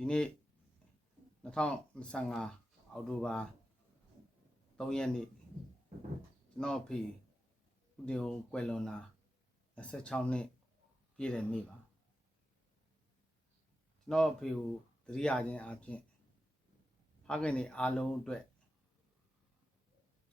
ဒီနေ့2025အောက်တိုဘာ3ရက်နေ့ကျွန်တော်အဖေဦးတင်ဦးကွယ်လွန်လာ26နှစ်ပြည့်တဲ့နေ့ပါကျွန်တော်အဖေကိုတတိယချင်းအဖြစ်ဖခင်တွေအားလုံးအတွက်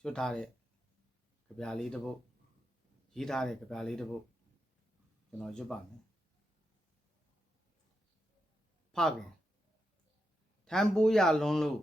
ရွတ်ထားတဲ့ကြပြလေးတစ်ပုဒ်ရေးထားတဲ့ကြပြလေးတစ်ပုဒ်ကျွန်တော်ရွတ်ပါမယ်ဖခင် ထမ်းပိုးရလွန်းလို့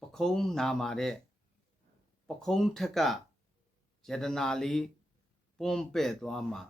ပခုံးနာမာတဲ့ပခုံးထက်ကယတနာလေးပွန်းပဲ့သွားမှာ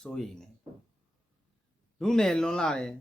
စိုးရိမ်နေလူနယ်လွန်းလာတယ်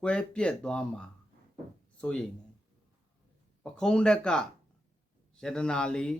ကွဲပြက်သွားမှာစိုးရိမ်နေပခုံးထက်ကယတနာလေး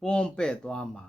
ပွန်းပဲ့သွားမှာ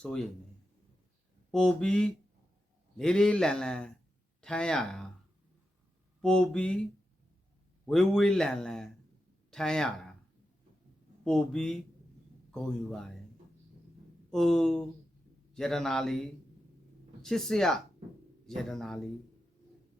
စိုးရိမ်နေပို့ပြီးလေးလေးလန်လန်ထမ်းရတာပိုပြီး ဝေးဝေးလန်လန်ထမ်းရတာပိုပြီးဂုံယူပါတယ်။အိုးယတနာလေးချစ်စရယတနာလေး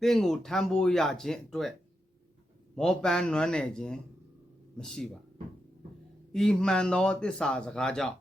တင့်ကိုထမ်းဖို့ရခြင်းအတွက်မောပန်းနွမ်းနယ်ခြင်းမရှိပါ။ဤမှန်သောတစ္ဆာစကားကြောင့်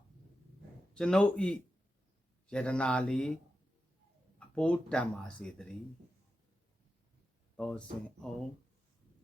ကျွန်ုပ်ဤယတနာလေးအဖိုးတန်ပါစေတည်းတော်စင်အောင်